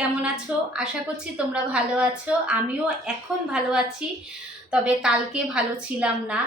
কেমন আছো? আশা করছি তোমরা ভালো আছো। আমিও এখন ভালো আছি, তবে কালকে ভালো ছিলাম না।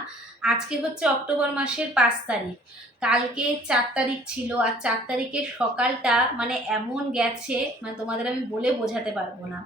আজকে হচ্ছে অক্টোবর মাসের পাঁচ তারিখ। কালকে চার তারিখ ছিল আর চার তারিখের সকালটা মানে এমন গেছে মানে তোমাদের আমি বলে বোঝাতে পারব না।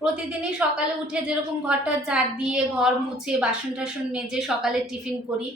প্রতিদিনই সকালে উঠে যেরকম ঘরটা ঝাড় দিয়ে ঘর মুছে বাসন টাসন মেজে সকালে টিফিন করি।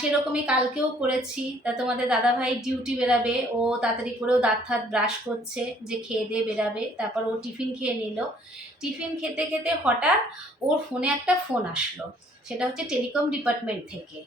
সেরকমই কালকেও করেছি। তা তোমাদের দাদাভাই ডিউটি বেরাবে, ও তাড়াতাড়ি করেও দাঁত হাত ব্রাশ করছে, যে খেয়ে দিয়ে বেরাবে। তারপর ও টিফিন খেয়ে নিল। টিফিন খেতে খেতে হঠাৎ ওর ফোনে একটা ফোন আসলো। সেটা হচ্ছে টেলিকম ডিপার্টমেন্ট থেকে।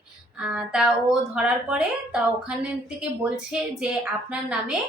তা ও ধরার পরে তা ওখান থেকে বলছে যে, আপনার নামে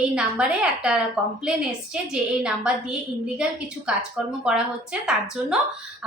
এই নাম্বারে একটা কমপ্লেন এসছে যে, এই নাম্বার দিয়ে ইনলিগাল কিছু কাজকর্ম করা হচ্ছে। তার জন্য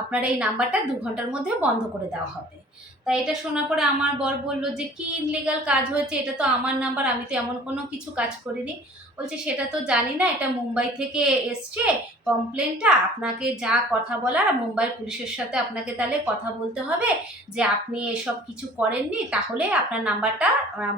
আপনার এই নাম্বারটা দু ঘণ্টার মধ্যে বন্ধ করে দেওয়া হবে। তাই এটা শোনার পরে আমার বর বলল যে কি ইনলিগাল কাজ হয়েছে? এটা তো আমার নাম্বার আমি তো এমন কোনো কিছু কাজ করিনি। বলছে সেটা তো জানি না এটা মুম্বাই থেকে এসছে। কমপ্লেনটা আপনাকে যা কথা বলার মুম্বাই পুলিশের সাথে আপনাকে তাহলে কথা বলতে হবে যে আপনি এসব কিছু করেননি তাহলে আপনার নাম্বারটা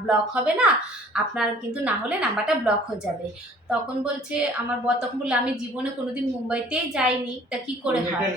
ব্লক হবে না। আপনার কিন্তু না হলে নাম্বারটা ব্লক হয়ে যাবে। তখন বলছে আমার বর তখন বলল আমি জীবনে কোনোদিন মুম্বাইতেই যাইনি তা কি করে হয়?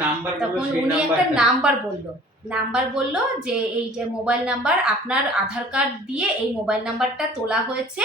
তখন উনি একটা নাম্বার বলল। নাম্বার বলল যে এই যে মোবাইল নাম্বার, আপনার আধার কার্ড দিয়ে এই মোবাইল নাম্বারটা তোলা হয়েছে।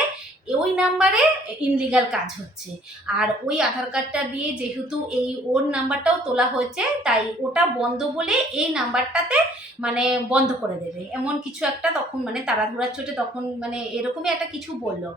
ওই নাম্বারে ইনলিগাল কাজ হচ্ছে। আর ওই আধার কার্ডটা দিয়ে যেহেতু এই ওর নাম্বারটাও তোলা হয়েছে, তাই ওটা বন্ধ বলে এই নাম্বারটাতে মানে বন্ধ করে দেবে। এমন কিছু একটা তখন মানে তাড়াহুড়ার চোটে তখন মানে এরকমই একটা কিছু বলল।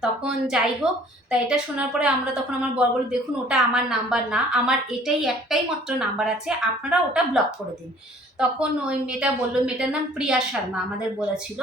তখন যাই হোক, তা এটা শোনার পরে আমরা তখন আমার বর বলি দেখুন, ওটা আমার নাম্বার না। আমার এটাই একটাই মাত্র নাম্বার আছে। আপনারা ওটা ব্লক করে দিন। তখন ওই মেয়েটা বলল, মেয়েটার নাম প্রিয়া শর্মা। আমাদের বলেছিল।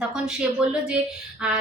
তখন সে বলল যে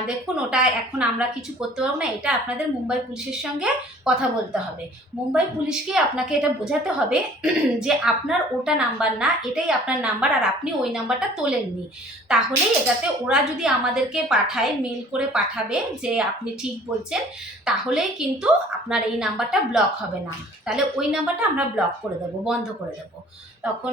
দেখুন, ওটা এখন আমরা কিছু করতে পারব না। এটা আপনাদের মুম্বাই পুলিশের সঙ্গে কথা বলতে হবে। মুম্বাই পুলিশকে আপনাকে এটা বোঝাতে হবে যে আপনার ওটা নাম্বার না, এটাই আপনার নাম্বার, আর আপনি ওই নাম্বারটা তোলেননি। তাহলেই এটাতে ওরা যদি আমাদেরকে পাঠায় মেল করে পাঠাবে যে আপনি ঠিক বলছেন, তাহলেই কিন্তু আপনার এই নাম্বারটা ব্লক হবে না। তাহলে ওই নাম্বারটা আমরা ব্লক করে দেবো, বন্ধ করে দেবো। তখন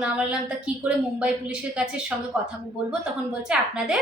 আমি বললাম, তা কী করে মুম্বাই পুলিশের কাছে সঙ্গে কথা বলব? তখন বলছে, আপনাদের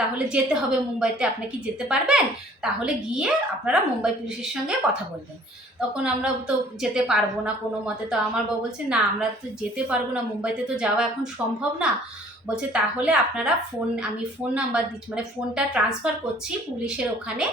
তাহলে যেতে হবে মুম্বাইতে, আপনি কি যেতে পারবেন? তাহলে গিয়ে আপনারা মুম্বাই পুলিশের সঙ্গে কথা বলবেন। তখন আমরা তো যেতে পারব না কোনো মতে। তো আমার বাবা বলছে, না, আমরা তো যেতে পারব না, মুম্বাইতে তো যাওয়া এখন সম্ভব না। বলছে, তাহলে আপনারা ফোন, আমি ফোন নাম্বার দিচ্ছি মানে ফোনটা ট্রান্সফার করছি পুলিশের ওখানে।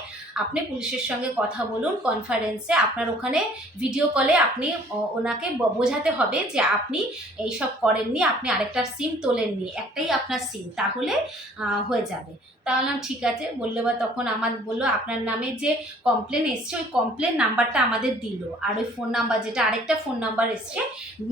আপনি পুলিশের সঙ্গে কথা বলুন কনফারেন্সে আপনার ওখানে ভিডিও কলে আপনি ওনাকে বোঝাতে হবে যে আপনি এইসব করেননি, আপনি আরেকটা সিম তোলেননি, একটাই আপনার সিম তাহলে হয়ে যাবে। তাহলে ঠিক আছে। বললে বা তখন আমার বলল, আপনার নামে যে কমপ্লেন এসছে, ওই কমপ্লেন নাম্বারটা আমাদের দিল। আর ওই ফোন নাম্বার যেটা আরেকটা ফোন নাম্বার এসছে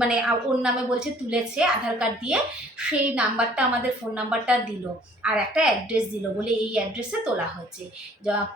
মানে ওর নামে বলছে তুলেছে, আধার কার্ড দিয়ে, সেই নাম্বারটা, আমাদের ফোন নাম্বারটা দিল আর একটা অ্যাড্রেস দিল বলে এই অ্যাড্রেসে তোলা হয়েছে।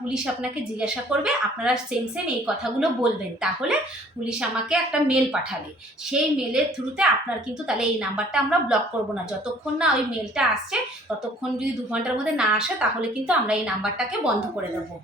পুলিশ আপনাকে জিজ্ঞাসা করবে, আপনারা সেম সেম এই কথাগুলো বলবেন। তাহলে পুলিশ আমাকে একটা মেল পাঠাবে। সেই মেলের থ্রুতে আপনার কিন্তু তাহলে এই নাম্বারটা আমরা ব্লক করব না। যতক্ষণ না ওই মেলটা আসছে, ততক্ষণ যদি দু ঘণ্টার মধ্যে না আসে, তাহলে কিন্তু আমরা এই নাম্বারটাকে বন্ধ করে দেবো।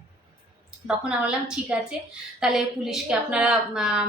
তখন আমরা বললাম, ঠিক আছে, তাহলে পুলিশকে আপনারা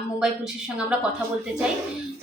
মুম্বাই পুলিশের সঙ্গে আমরা কথা বলতে চাই।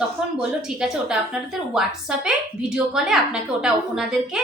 তখন বলল, ঠিক আছে, ওটা আপনাদের হোয়াটসঅ্যাপে ভিডিও কলে আপনাকে ওটা ওনাদেরকে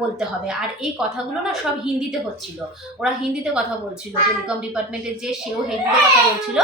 বলতে হবে। আর এই কথাগুলো না সব হিন্দিতে হচ্ছিল। ওরা হিন্দিতে কথা বলছিল, টেলিকম ডিপার্টমেন্টের যে সেও হিন্দিতে কথা বলছিল।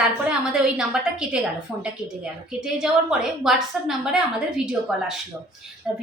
তারপরে আমাদের ওই নাম্বারটা কেটে গেল ফোনটা কেটে গেল। কেটে যাওয়ার পরে হোয়াটসঅ্যাপ নাম্বারে আমাদের ভিডিও কল আসলো।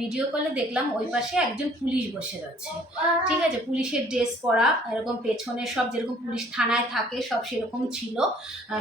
ভিডিও কলে দেখলাম ওই পাশে একজন পুলিশ বসে রয়েছে। ঠিক আছে, পুলিশের ড্রেস পরা, এরকম পেছনে সব যেরকম পুলিশ থানায় থাকে, সব সেরকম ছিল।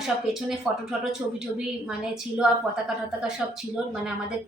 সব পেছনে ফটো টটো, ছবি টবি মানে ছিল আর পতাকা টতাকা সব ছিল মানে আমাদের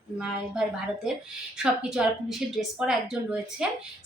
ভারতের সব কিছু। আর পুলিশের ড্রেস পরা একজন রয়েছে,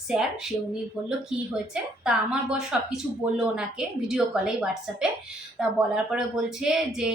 স্যার, সে উনি বলল, কি হয়েছে? তা আমার বস সব কিছু বলল ওনাকে ভিডিও কলেই হোয়াটসঅ্যাপে তা বলার পরে বলছে যে,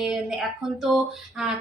এখন তো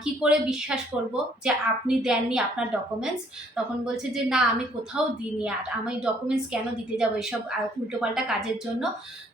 কি করে বিশ্বাস করব যে আপনি দেননি আপনার ডকুমেন্টস তখন বলছে যে, না, আমি কোথাও দিইনি। আর আমি ডকুমেন্টস কেন দিতে যাব এইসব উল্টোপাল্টা কাজের জন্য?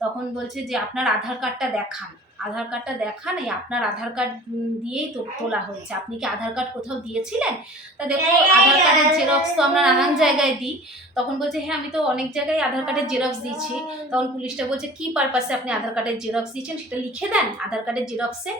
তখন বলছে যে আপনার আধার কার্ডটা দেখান। আধার কার্ডটা দেখান এই আপনার আধার কার্ড দিয়েই তো তোলা হয়েছে। আপনি কি আধার কার্ড কোথাও দিয়েছিলেন? তা দেখো আধার কার্ডের জেরক্স তো আমরা নানান জায়গায় দিই। তখন বলছে হ্যাঁ আমি তো অনেক জায়গায় আধার কার্ডের জেরক্স দিচ্ছি তখন পুলিশটা বলছে কি পারপাসে আপনি আধার কার্ডের জেরক্স দিয়েছেন সেটা লিখে দেন আধার কার্ডের জেরক্সে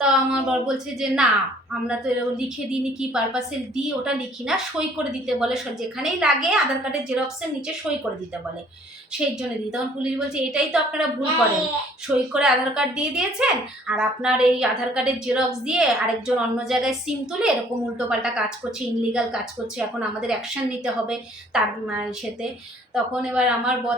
তা আমার বর বলছে যে না আমরা তো এরকম লিখে দিইনি কি পারপাসে দিই ওটা লিখি না সই করে দিতে বলে যেখানেই লাগে আধার কার্ডের জেরক্সের নিচে সই করে দিতে বলে সেই জন্য দিই। তখন পুলিশ বলছে এটাই তো আপনারা ভুল করেন সই করে আধার কার্ড দিয়ে দিয়েছেন আর আপনার এই আধার কার্ডের জেরক্স দিয়ে আরেকজন অন্য জায়গায় সিম তুলে এরকম উল্টোপাল্টা কাজ করছে ইনলিগাল কাজ করছে এখন আমাদের অ্যাকশন নিতে হবে তার আহ, সেতে তখন এবার আমার বর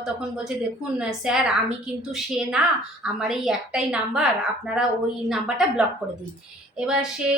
তখন বলছে দেখুন স্যার আমি কিন্তু সে না আমার এই একটাই নাম্বার আপনারা ওই নাম্বারটা ব্লক করে দিন এবার সে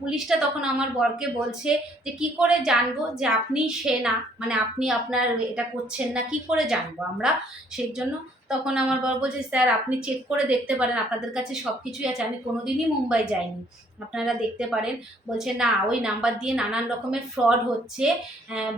পুলিশটা তখন আমার বরকে বলছে যে কি করে জানব যে আপনি সে না? মানে আপনি আপনার এটা করছেন না কি করে জানব আমরা সেই জন্য? তখন আমার বর বলছে স্যার আপনি চেক করে দেখতে পারেন আপনাদের কাছে সব কিছুই আছে। আমি কোনোদিনই মুম্বাই যাইনি। আপনারা দেখতে পারেন। বলছে না ওই নাম্বার দিয়ে নানান রকমের ফ্রড হচ্ছে।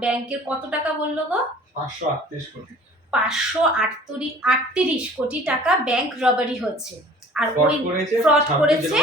ব্যাংকের কত টাকা বলল গো? পাঁচশো আটত্রিশ কোটি। পাঁচশো আটত্রিশ আটত্রিশ কোটি টাকা ব্যাংক রবারি হচ্ছে। আর ওই ফ্রড করেছে,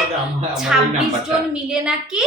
ছাব্বিশ জন মিলে নাকি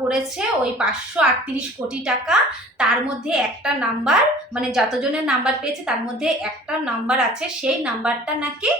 করেছে ওই পাঁচশো আটত্রিশ কোটি টাকা। তার মধ্যে একটা নাম্বার মানে যতজনের নাম্বার পেয়েছে তার মধ্যে একটা নাম্বার আছে। সেই নাম্বারটা নাকি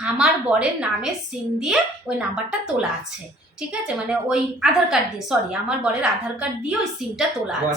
আমার বরের নামের সিম দিয়ে ওই নাম্বারটা তোলা আছে। ঠিক আছে? মানে ওই আধার কার্ড দিয়ে সরি আমার বরের আধার কার্ড দিয়ে ওই সিমটা তোলা আর আছে।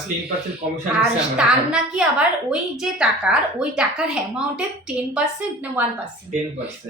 আর তার নাকি আবার ওই যে টাকার ওই টাকার অ্যামাউন্টের টেন পার্সেন্ট না one percent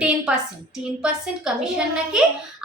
ten percent ten percent commission নাকি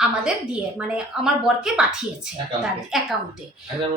আমাদের দিয়ে মানে আমার বরকে পাঠিয়েছে তার অ্যাকাউন্টে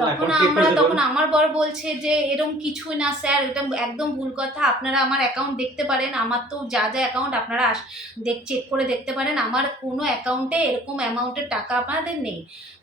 তখন আমরা তখন আমার বর বলছে যে এরকম কিছুই না স্যার এটা একদম ভুল কথা। আপনারা আমার অ্যাকাউন্ট দেখতে পারেন আমার তো যা যা অ্যাকাউন্ট আপনারা আস- দেখ চেক করে দেখতে পারেন। আমার কোনো অ্যাকাউন্টে এরকম অ্যামাউন্টের টাকা আপনাদের নেই।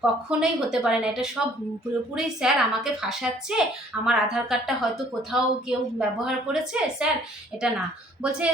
কখনোই হতে পারে না। এটা সব পুরোপুরি স্যার আমাকে ফাঁসাচ্ছে। আমার আধার কার্ডটা হয়তো কোথাও কেউ ব্যবহার করেছে। স্যার, এটা না। বলছে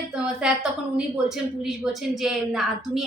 স্যার তখন উনি বলছেন, পুলিশ বলছেন যে তুমি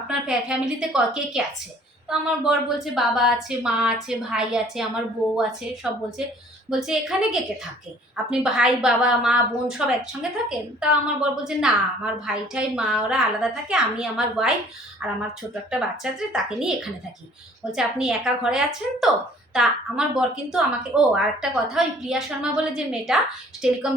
আপনার ফ্যামিলিতে কে কে আছে? তো আমার বর বলছে, বাবা আছে, মা আছে, ভাই আছে, আমার বউ আছে, সব বলছে। বলছে, এখানে কে কে থাকে? আপনি ভাই, বাবা, মা, বোন সব একসঙ্গে থাকেন? তা আমার বর বলছে, না, আমার ভাইটাই, মা, ওরা আলাদা থাকে, আমি আমার ওয়াইফ আর আমার ছোট একটা বাচ্চা আছে, তাকে নিয়ে এখানে থাকি। বলছে, আপনি একা ঘরে আছেন তো? তা আমার বর কিন্তু আমাকে ও আর একটা কথা ওই প্রিয়া শর্মা বলে যে মেয়েটা টেলিকম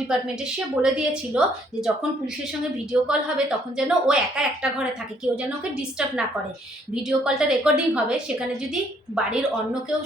ডিপার্টমেন্টে সে বলে দিয়েছিল যে যখন পুলিশের সঙ্গে ভিডিও কল হবে তখন যেন ও একা একটা ঘরে থাকে কেউ যেন ওকে ডিস্টার্ব না করে। ভিডিও কলটা রেকর্ডিং হবে সেখানে যদি বাড়ির অন্য কেউ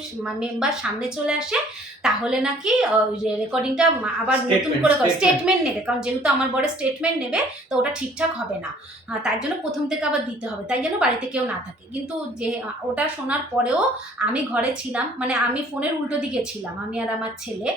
মেম্বার সামনে চলে আসে তাহলে নাকি রেকর্ডিংটা আবার নতুন করে স্টেটমেন্ট নেবে কারণ যেহেতু আমার বড় স্টেটমেন্ট নেবে তো ওটা ঠিকঠাক হবে না। তার জন্য প্রথম থেকে আবার দিতে হবে তাই জন্য বাড়িতে কেউ না থাকে। কিন্তু যে ওটা শোনার পরেও আমি ঘরে ছিলাম মানে আমি ফোনের উল্টো দিকে ছিলাম, আমি আর আমার ছেলে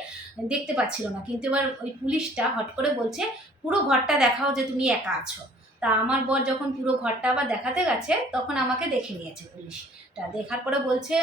দেখতে পাচ্ছিল না। কিন্তু এবার ওই পুলিশটা হট করে বলছে, পুরো ঘরটা দেখাও যে তুমি একা আছো। তা আমার বর যখন পুরো ঘরটা আবার দেখাতে গেছে, তখন আমাকে দেখে নিয়েছে পুলিশটা দেখার পরে বলছে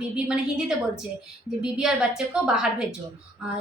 বিবি মানে হিন্দিতে বলছে যে, বিবি আর বাচ্চাকেও বাহার ভেজো।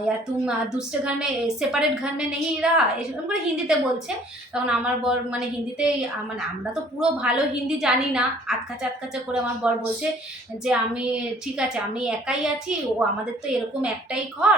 ইয়া তুম দুসরে ঘর মে সেপারেট ঘর মে নেই রা এরকম করে হিন্দিতে বলছে। তখন আমার বর মানে হিন্দিতে মানে আমরা তো পুরো ভালো হিন্দি জানি না। আতখাচা আতখাচা করে আমার বর বলছে যে, আমি, ঠিক আছে, আমি একাই আছি, ও আমাদের তো এরকম একটাই ঘর।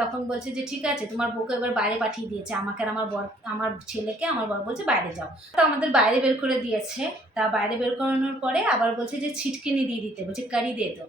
তখন বলছে যে, ঠিক আছে, তোমার বউকে এবার বাইরে পাঠিয়ে দিয়েছে। আমাকে আর আমার বর, আমার ছেলেকে, আমার বর বলছে বাইরে যাও। তো আমাদের বাইরে বের করে দিয়েছে। তা বাইরে বের করানোর পরে আবার বলছে যে ছিটকিনি দিয়ে দিতে, বলছে কারি দিয়ে তো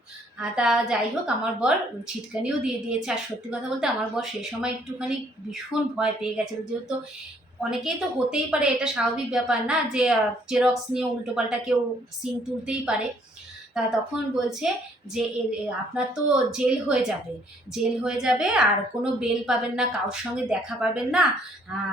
তা যাই হোক, আমার বর ছিটকানিও দিয়ে দিয়েছে। আর সত্যি কথা বলতে আমার বর সেই সময় একটুখানি ভীষণ ভয় পেয়ে গেছিল। যেহেতু অনেকেই তো হতেই পারে, এটা স্বাভাবিক ব্যাপার না যে জেরক্স নিয়ে উল্টোপাল্টা কেউ সিন তুলতেই পারে। তা তখন বলছে যে আপনার তো জেল হয়ে যাবে। জেল হয়ে যাবে আর কোনো বেল পাবেন না, কারোর সঙ্গে দেখা পাবেন না।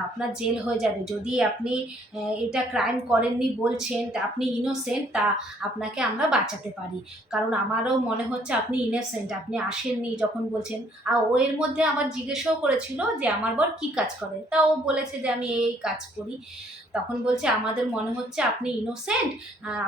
আপনার জেল হয়ে যাবে। যদি আপনি এটা ক্রাইম করেননি বলছেন আপনি ইনোসেন্ট তা আপনাকে আমরা বাঁচাতে পারি। কারণ আমারও মনে হচ্ছে আপনি ইনোসেন্ট আপনি আসেননি যখন বলছেন। আর ও এর মধ্যে আমার জিজ্ঞেসও করেছিল যে, আমার বর কি কাজ করে? তা ও বলেছে যে, আমি এই কাজ করি। তখন বলছে, আমাদের মনে হচ্ছে আপনি ইনোসেন্ট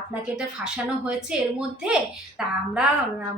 আপনাকে এটা ফাঁসানো হয়েছে এর মধ্যে। তা আমরা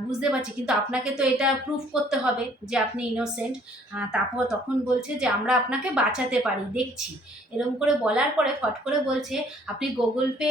বুঝতে পারছি, কিন্তু আপনাকে তো এটা প্রুফ করতে হবে যে আপনি ইনোসেন্ট তারপর তখন বলছে যে, আমরা আপনাকে বাঁচাতে পারি, দেখছি। এরকম করে বলার পরে ফট করে বলছে, আপনি গুগল পে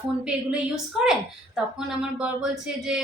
ফোনপে এগুলো ইউজ করেন? তখন আমার বর বলছে যে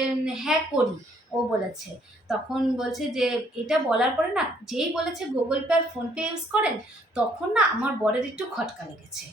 হ্যাঁ করি। ও বলেছে। তখন বলছে যে, এটা বলার পরে না, যেই বলেছে গুগল পে আর ফোনপে ইউজ করেন, তখন না আমার বরের একটু খটকা লেগেছে।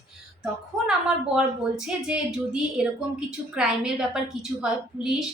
তখন আমার বর বলছে যে যদি এরকম কিছু ক্রাইমের ব্যাপার কিছু হয় পুলিশ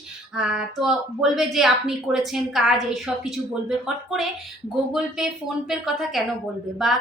তো বলবে যে আপনি করেছেন কাজ এইসব কিছু বলবে। হট করে গুগল পে ফোনপের কথা কেন বলবে? বা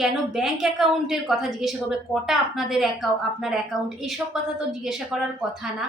কেন ব্যাংক অ্যাকাউন্টের কথা জিজ্ঞাসা করবে? কটা আপনাদের অ্যাকাউন্ট আপনার অ্যাকাউন্ট এইসব কথা তো জিজ্ঞাসা করার কথা না।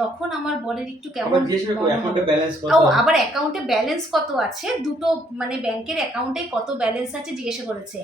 তখন আমার বরের একটু কেমন মনে ও আবার অ্যাকাউন্টে ব্যালেন্স কত আছে? দুটো মানে ব্যাংকের অ্যাকাউন্টে কত ব্যালেন্স আছে জিজ্ঞাসা করেছে।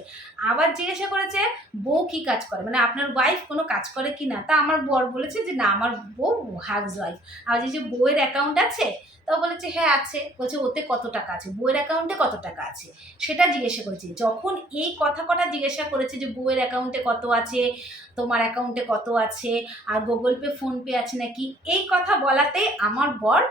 আবার জিজ্ঞাসা করেছে বউ কি কাজ করে? মানে আপনার ওয়াইফ কোনো কাজ করে কি না তা আমার বর বলেছে যে, না, আমার বউ হাউস ওয়াইফ আর যে বউয়ের অ্যাকাউন্ট আছে, তা বলেছে হ্যাঁ আছে। বলছে, ওতে কত টাকা আছে? বউয়ের অ্যাকাউন্টে কত টাকা আছে? সেটা জিজ্ঞাসা করেছে। যখন এই কথা কটা জিজ্ঞাসা করেছে যে, বউয়ের অ্যাকাউন্টে কত আছে? তোমার অ্যাকাউন্টে কত আছে? আর গুগল পে ফোনপে আছে নাকি? এই কথা বলাতে আমার বর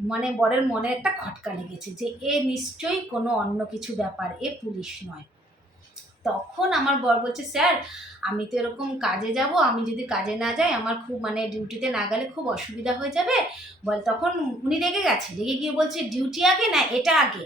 মানে বরের মনে একটা খটকা লেগেছে যে, এ নিশ্চয়ই কোনো অন্য কিছু ব্যাপার, এ পুলিশ নয়। তখন আমার বর বলছে, স্যার আমি তো এরকম কাজে যাব, আমি যদি কাজে না যাই, আমার খুব মানে ডিউটিতে না গেলে খুব অসুবিধা হয়ে যাবে। বল, তখন উনি রেগে গেছে, রেগে গিয়ে বলছে ডিউটি আগে না এটা আগে?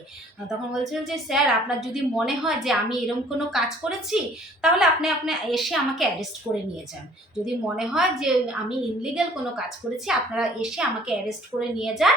তখন বলছে যে স্যার আপনার যদি মনে হয় যে আমি এরকম কোনো কাজ করেছি, তাহলে আপনি আপনি এসে আমাকে অ্যারেস্ট করে নিয়ে যান। যদি মনে হয় যে আমি ইনলিগাল কোনো কাজ করেছি, আপনারা এসে আমাকে অ্যারেস্ট করে নিয়ে যান।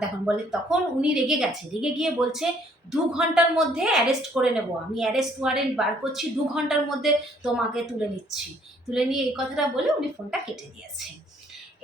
দেখুন, বলে, তখন উনি রেগে গেছে, রেগে গিয়ে বলছে, দু ঘণ্টার মধ্যে অ্যারেস্ট করে নেব। আমি অ্যারেস্ট ওয়ারেন্ট বার করছি, দু ঘণ্টার মধ্যে তোমাকে তুলে নিচ্ছি। তুলে নিয়ে এই কথাটা বলে উনি ফোনটা কেটে দিয়েছে।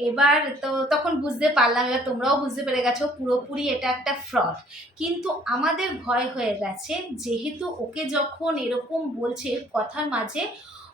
এবার তো তখন বুঝতে পারলাম, এবার তোমরাও বুঝতে পেরে গেছো, পুরোপুরি এটা একটা ফ্রড কিন্তু আমাদের ভয় হয়ে গেছে, যেহেতু ওকে যখন এরকম বলছে কথার মাঝে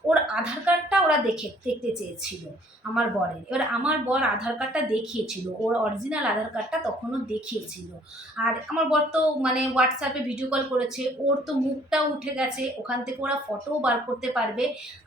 ওর আধার কার্ডটা ওরা দেখে, দেখতে চেয়েছিল, আমার বরের। এবার আমার বর আধার কার্ডটা দেখিয়েছিল, ওর অরিজিনাল আধার কার্ডটা তখনও দেখিয়েছিল। আর আমার বর তো মানে হোয়াটসঅ্যাপে ভিডিও কল করেছে, ওর তো মুখটাও উঠে গেছে, ওখান থেকে ওরা ফটোও বার করতে পারবে।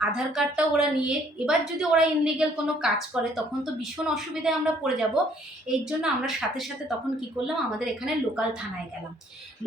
আধার কার্ডটাও ওরা নিয়ে, এবার যদি ওরা ইনলিগেল কোনো কাজ করে, তখন তো ভীষণ অসুবিধায় আমরা পড়ে যাব। এর জন্য আমরা সাথে সাথে তখন কি করলাম, আমাদের এখানে লোকাল থানায় গেলাম।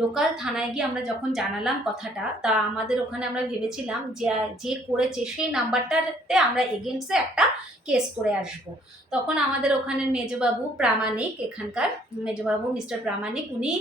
লোকাল থানায় গিয়ে আমরা যখন জানালাম কথাটা, তা আমাদের ওখানে আমরা ভেবেছিলাম যে যে করেছে সেই নাম্বারটাতে আমরা এগেনস্টে একটা কেস করে আসব। তখন আমাদের ওখানের মেজবাবু প্রামাণিক, এখানকার মেজবাবু মিস্টার প্রামাণিক, উনি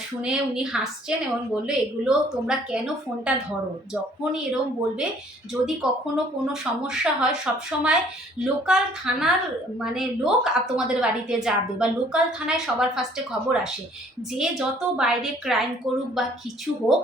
শুনে উনি হাসছেন এবং বলল, এগুলো তোমরা কেন ফোনটা ধরো? যখনই এরকম বলবে, যদি কখনো কোনো সমস্যা হয়, সবসময় লোকাল থানার মানে লোক তোমাদের বাড়িতে যাবে বা লোকাল থানায় সবার ফার্স্টে খবর আসে। যে যত বাইরে ক্রাইম করুক বা কিছু হোক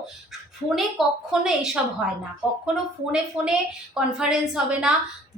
ফোনে কখনো এইসব হয় না। কখনো ফোনে ফোনে কনফারেন্স হবে না।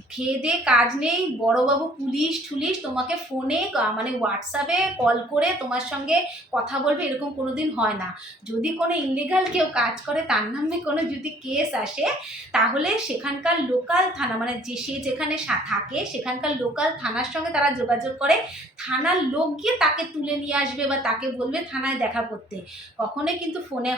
খেয়ে কাজ নেই, বড়োবাবু পুলিশ টুলিশ তোমাকে ফোনে মানে হোয়াটসঅ্যাপে কল করে তোমার সঙ্গে কথা বলবে, এরকম কোনো দিন হয় না। যদি কোনো ইলিগাল কেউ কাজ করে, তার নামে কোনো যদি কেস আসে, তাহলে সেখানকার লোকাল থানা মানে যে, সে যেখানে থাকে, সেখানকার লোকাল থানার সঙ্গে তারা যোগাযোগ করে। থানার লোক গিয়ে তাকে তুলে নিয়ে আসবে বা তাকে বলবে থানায় দেখা করতে। কখনোই কিন্তু ফোনে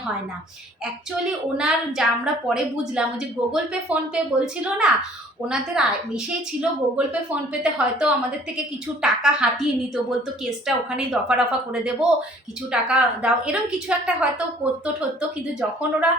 হয় না। অ্যাকচুয়ালি ওনার যা আমরা পরে বুঝলাম যে গুগল পে ফোনপে বলছিল না ওনাদের ইসেই ছিল। গুগল পে ফোনপেতে হয়তো আমাদের থেকে কিছু টাকা হাতিয়ে নিত। বলতো, কেসটা ওখানেই দফা রফা করে দেব, কিছু টাকা দাও। এরকম কিছু একটা হয়তো করতো ঠরতো কিন্তু যখন ওরা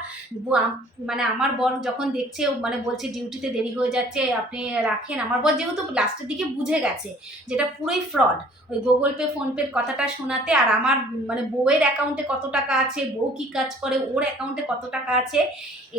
মানে আমার বর যখন দেখছে মানে বলছে ডিউটিতে দেরি হয়ে যাচ্ছে, আপনি রাখেন। আমার বর যেহেতু লাস্টের দিকে বুঝে গেছে যেটা পুরোই ফ্রড। ওই গুগল পে ফোনপের কথাটা শোনাতে আর আমার মানে বউয়ের অ্যাকাউন্টে কত টাকা আছে, বউ কী কাজ করে, ওর অ্যাকাউন্টে কত টাকা আছে,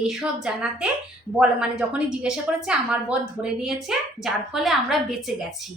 এইসব জানাতে বল মানে যখনই জিজ্ঞাসা করেছে, আমার বর ধরে নিয়েছে যার ফলে আমরা বেঁচে গেছি।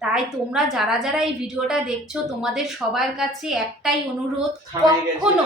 তাই তোমরা যারা যারা এই ভিডিওটা দেখছ তোমাদের সবার কাছে একটাই অনুরোধ কখনো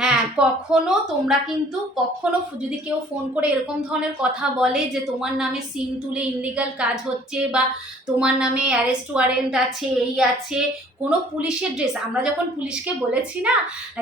হ্যাঁ কখনো তোমরা কিন্তু কখনো যদি কেউ ফোন করে এরকম ধরনের কথা বলে যে তোমার নামে সিম তুলে ইনলিগাল কাজ হচ্ছে বা তোমার নামে অ্যারেস্ট ওয়ারেন্ট আছে এই আছে কোনো পুলিশের ড্রেস আমরা যখন পুলিশকে বলেছি না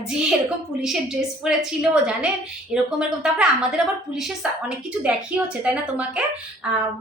যে এরকম পুলিশের ড্রেস পরেছিল জানেন? এরকম এরকম তারপরে আমাদের আবার পুলিশের অনেক কিছু দেখিয়েছে তাই না? তোমাকে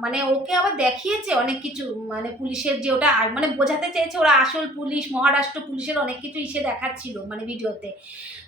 মানে ওকে আবার দেখিয়েছে অনেক কিছু মানে পুলিশের যে ওটা মানে বোঝাতে চেয়েছে ওরা আসল পুলিশ, মহারাষ্ট্র পুলিশের অনেক কিছু ইসে দেখাচ্ছিল মানে ভিডিওতে,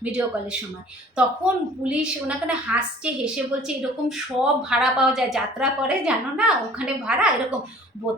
ভিডিও কলের সময়। তখন পুলিশ ওনাকে না হাসছে, হেসে বলছে, এরকম সব ভাড়া পাওয়া যায়, যাত্রা করে, জানো না? ওখানে ভাড়া, এরকম।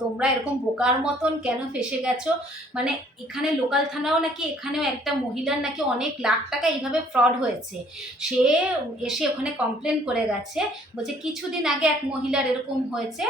তোমরা এরকম বোকার মতন কেন ফেসে গেছো? মানে এখানে লোকাল থানাও নাকি এখানেও একটা মহিলার নাকি অনেক লাখ টাকা এইভাবে ফ্রড হয়েছে। সে এসে ওখানে কমপ্লেন করে গেছে, বলছে কিছু কিছুদিন আগে এক মহিলার এরকম হয়েছে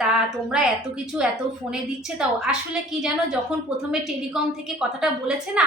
তা তোমরা এত কিছু এত ফোনে দিচ্ছে তাও আসলে কি জানো? যখন প্রথমে টেলিকম থেকে কথাটা বলেছে না,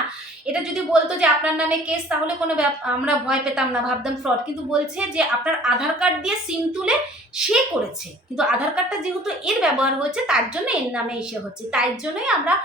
এটা যদি বলতো যে আপনার নামে কেস তাহলে কোনো আমরা ভয় পেতাম না, ভাবতাম ফ্রড কিন্তু বলছে যে আপনার আধার কার্ড দিয়ে সিম তুলে সে করেছে। কিন্তু আধার কার্ডটা যেহেতু এর ব্যবহার হয়েছে তার জন্য এর নামে এসে হচ্ছে। তাই জন্যই আমরা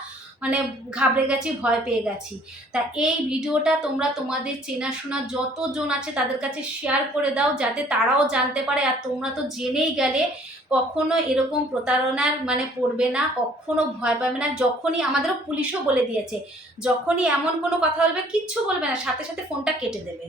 মানে ঘাবড়ে গেছি, ভয় পেয়ে গেছি। তা এই ভিডিওটা তোমরা তোমাদের চেনাশোনা যতজন আছে, তাদের কাছে শেয়ার করে দাও, যাতে তারাও জানতে পারে। আর তোমরা তো জেনেই গেলে, কখনো এরকম প্রতারণার মানে পড়বে না, কখনো ভয় পাবে না। যখনই আমাদেরও পুলিশও বলে দিয়েছে, যখনই এমন কোনো কথা বলবে, কিচ্ছু বলবে না। সাথে সাথে ফোনটা কেটে দেবে।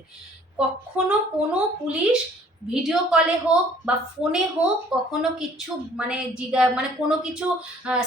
কখনো কোনো পুলিশ ভিডিও কলে হোক বা ফোনে হোক, কখনো কিছু মানে জিগা মানে কোনো কিছু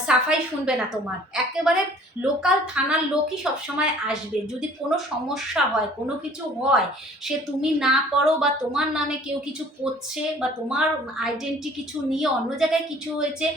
সাফাই শুনবে না তোমার। একেবারে লোকাল থানার লোকই সবসময় আসবে। যদি কোনো সমস্যা হয়, কোনো কিছু হয়, সে তুমি না করো বা তোমার নামে কেউ কিছু করছে বা তোমার আইডেন্টি কিছু নিয়ে অন্য জায়গায় কিছু হয়েছে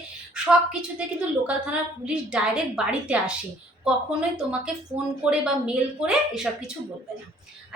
সব কিছুতে কিন্তু লোকাল থানার পুলিশ ডাইরেক্ট বাড়িতে আসে। কখনোই তোমাকে ফোন করে বা মেল করে এসব কিছু বলবে না।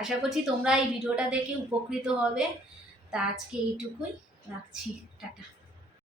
আশা করছি তোমরা এই ভিডিওটা দেখে উপকৃত হবে। তা আজকে এইটুকুই রাখছি টাটা।